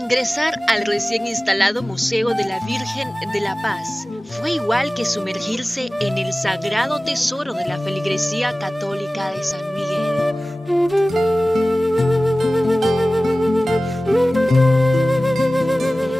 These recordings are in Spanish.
Ingresar al recién instalado Museo de la Virgen de la Paz fue igual que sumergirse en el sagrado tesoro de la feligresía católica de San Miguel.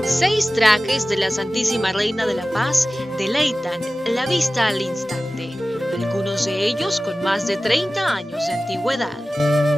Seis trajes de la Santísima Reina de la Paz deleitan la vista al instante, algunos de ellos con más de 30 años de antigüedad.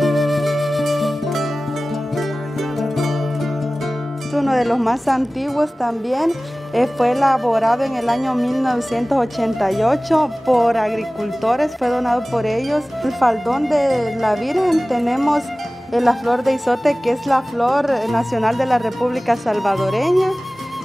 De los más antiguos también. Eh, fue elaborado en el año 1988 por agricultores, fue donado por ellos. El faldón de la Virgen tenemos eh, la flor de isote, que es la flor nacional de la República Salvadoreña.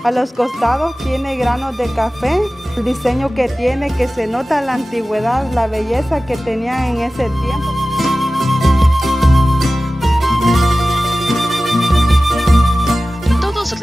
A los costados tiene granos de café, el diseño que tiene, que se nota la antigüedad, la belleza que tenía en ese tiempo.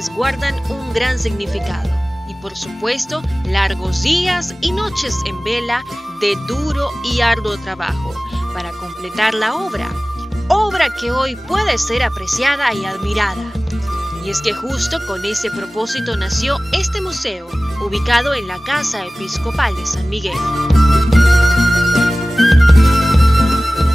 Resguardan un gran significado y por supuesto largos días y noches en vela de duro y arduo trabajo para completar la obra, obra que hoy puede ser apreciada y admirada. Y es que justo con ese propósito nació este museo, ubicado en la Casa Episcopal de San Miguel.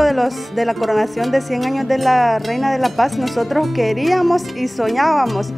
De, los, de la coronación de 100 años de la Reina de la Paz, nosotros queríamos y soñábamos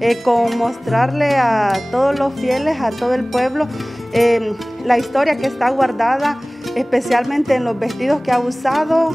eh, con mostrarle a todos los fieles, a todo el pueblo, em, la historia que está guardada, especialmente en los vestidos que ha usado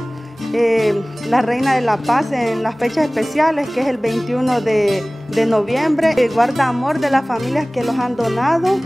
em, la Reina de la Paz en las fechas especiales, que es el 21 de, de noviembre. Eh, guarda amor de las familias que los han donado,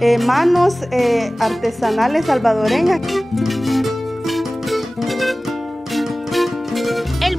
eh, manos artesanales salvadoreñas.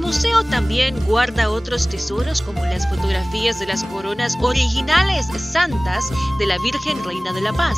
Museo también guarda otros tesoros como las fotografías de las coronas originales santas de la Virgen Reina de la Paz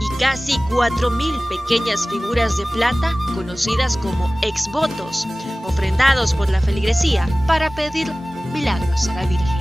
y casi 4.000 pequeñas figuras de plata conocidas como exvotos, ofrendados por la feligresía para pedir milagros a la Virgen.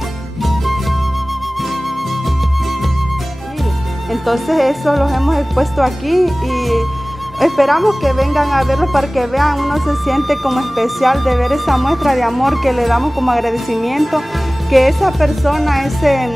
Entonces eso los hemos expuesto aquí y Esperamos que vengan a verlo para que vean, uno se siente como especial de ver esa muestra de amor que le damos como agradecimiento, que esa persona, ese,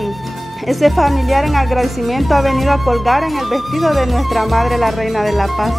ese familiar en agradecimiento ha venido a colgar en el vestido de nuestra Madre, la Reina de la Paz.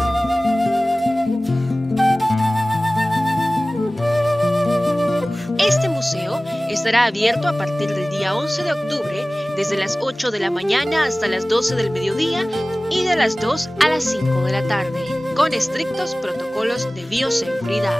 Este museo estará abierto a partir del día 11 de octubre, desde las 8 de la mañana hasta las 12 del mediodía y de las 2 a las 5 de la tarde con estrictos protocolos de bioseguridad.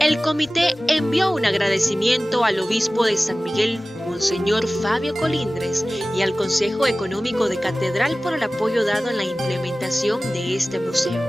El comité envió un agradecimiento al obispo de San Miguel, Monseñor Fabio Colindres, y al Consejo Económico de Catedral por el apoyo dado en la implementación de este museo,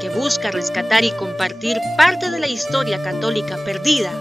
que busca rescatar y compartir parte de la historia católica perdida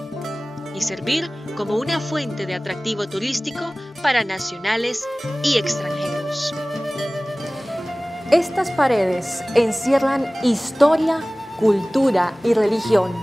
y servir como una fuente de atractivo turístico para nacionales y extranjeros. Estas paredes encierran historia, cultura y religión,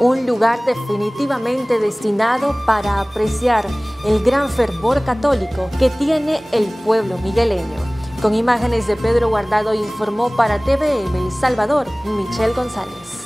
un lugar definitivamente destinado para apreciar el gran fervor católico que tiene el pueblo migueleño. Con imágenes de Pedro Guardado informó para TVM El Salvador, Michelle González.